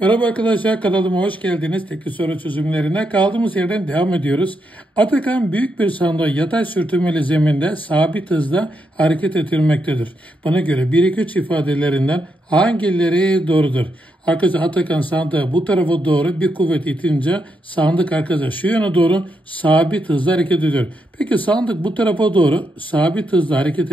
Merhaba arkadaşlar kanalıma hoş geldiniz. Tekli soru çözümlerine kaldığımız yerden devam ediyoruz. Atakan büyük bir sanda yatay sürtünmeli zeminde sabit hızla hareket ettirmektedir. Buna göre 1-2-3 ifadelerinden hangileri doğrudur? Arkadaşlar Atakan sandığı bu tarafa doğru bir kuvvet itince sandık arkadaşlar şu yana doğru sabit hızla hareket ediyor. Peki sandık bu tarafa doğru sabit hızla hareket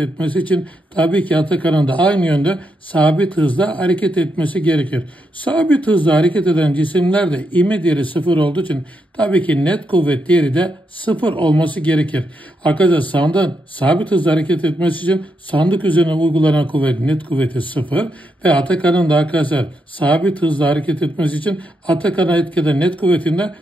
etmesi için tabii ki Atakan'ın da aynı yönde sabit hızla hareket etmesi gerekir. Sabit hızla hareket eden cisimlerde ivme değeri sıfır olduğu için tabii ki net kuvvet değeri de sıfır olması gerekir. Arkadaşlar sandığın sabit hızla hareket etmesi için sandık üzerine uygulanan kuvvet net kuvveti sıfır ve Atakan'ın da arkadaşlar sabit hızla hareket etmesi için Atakan'a etkeden net kuvvetinde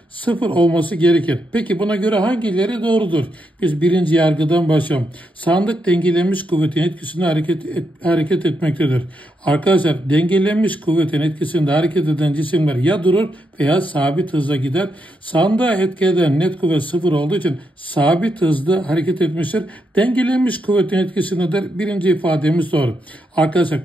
sıfır olması gerekir. Peki buna göre hangileri doğrudur? Biz birinci yargıdan başlayalım. Sandık dengelenmiş kuvvetin etkisinde hareket, et, hareket etmektedir. Arkadaşlar dengelenmiş kuvvetin etkisinde hareket eden cisimler ya durur veya sabit hızla gider. Sandığa etki eden net kuvvet sıfır olduğu için sabit hızlı hareket etmiştir. Dengelenmiş kuvvetin etkisindedir. Birinci ifademiz doğru. Arkadaşlar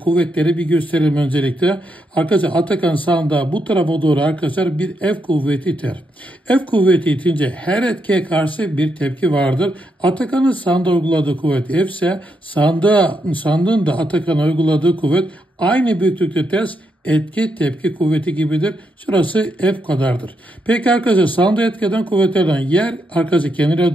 kuvvetleri bir gösterelim öncelikle. Arkadaşlar Atakan sandığa bu tarafa doğru arkadaşlar bir F kuvveti iter. F kuvveti itince her etkiye karşı bir tepki vardır. Atakan'ın sandığa uyguladığı kuvvet F ise sandığa, sandığın da Atakan'a uyguladığı kuvvet aynı büyüklükte ters etki tepki kuvveti gibidir. Şurası F kadardır. Peki arkadaşlar sandığı etkeden kuvvetlerden yer arkadaşlar kendine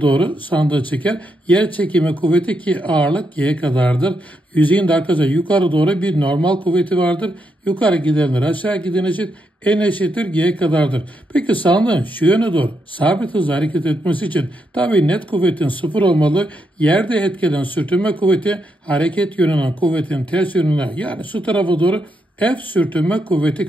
doğru sandığı çeker. Yer çekimi kuvveti ki ağırlık G kadardır. Yüzeyin de arkadaşlar yukarı doğru bir normal kuvveti vardır. Yukarı gidenler aşağı giden eşit n eşittir g kadardır. Peki sandığın şu yöne doğru sabit hızla hareket etmesi için tabi net kuvvetin sıfır olmalı. Yerde etkeden sürtünme kuvveti hareket yönünden kuvvetin ters yönüne yani şu tarafa doğru F sürtünme kuvveti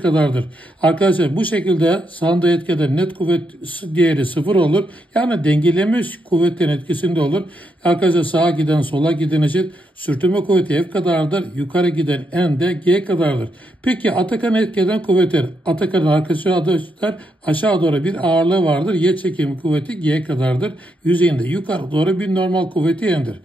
kadardır. Arkadaşlar bu şekilde sandığı etkide net kuvvet değeri sıfır olur. Yani dengelemiş kuvvetin etkisinde olur. Arkadaşlar sağa giden sola giden eşit sürtünme kuvveti F kadardır. Yukarı giden N de G kadardır. Peki Atakan etkeden kuvvetler. Atakan'ın arkadaşlar aşağı doğru bir ağırlığı vardır. Yer çekimi kuvveti G kadardır. Yüzeyinde yukarı doğru bir normal kuvveti N'dir.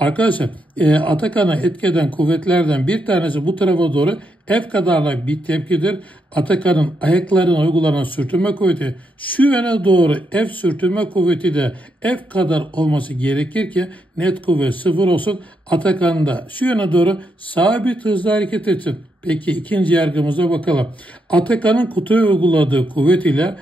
Arkadaşlar e, Atakan'a etkeden kuvvetlerden bir tanesi bu tarafa doğru F kadarla bir tepkidir. Atakan'ın ayaklarına uygulanan sürtünme kuvveti şu yöne doğru F sürtünme kuvveti de F kadar olması gerekir ki net kuvvet sıfır olsun. Atakan da şu yöne doğru sabit hızla hareket etsin. Peki ikinci yargımıza bakalım. Atakan'ın kutuya uyguladığı kuvvet ile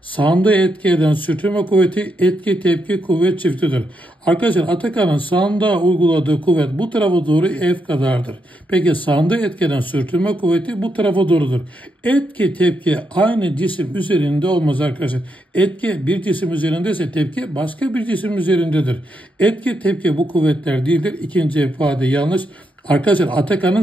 sağında etki eden sürtünme kuvveti etki tepki kuvvet çiftidir. Arkadaşlar Atakan'ın sağında uyguladığı kuvvet bu tarafa doğru F kadardır. Peki sağında etki eden sürtünme kuvveti bu tarafa doğrudur. Etki tepki aynı cisim üzerinde olmaz arkadaşlar. Etki bir cisim üzerinde ise tepki başka bir cisim üzerindedir. Etki tepki bu kuvvetler değildir. İkinci ifade yanlış. Arkadaşlar Atakan'ın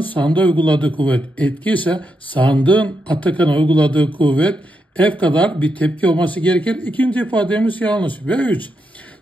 sandığa uyguladığı kuvvet etki ise sandığın Atakan'a uyguladığı kuvvet F kadar bir tepki olması gerekir. İkinci ifademiz yanlış. Ve 3.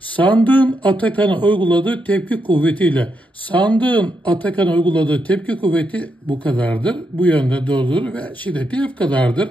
Sandığın Atakan'a uyguladığı tepki kuvvetiyle sandığın Atakan'a uyguladığı tepki kuvveti bu kadardır. Bu yönde doğrudur ve şiddeti F kadardır.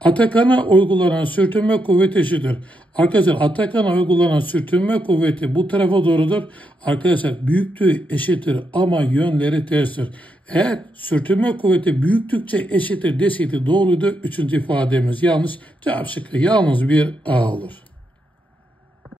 Atakan'a uygulanan sürtünme kuvveti eşittir. Arkadaşlar Atakan'a uygulanan sürtünme kuvveti bu tarafa doğrudur. Arkadaşlar büyüklüğü eşittir ama yönleri terstir. Eğer sürtünme kuvveti büyüklükçe eşittir deseydi doğruydu. Üçüncü ifademiz yanlış. Cevap şıkkı yalnız bir A olur.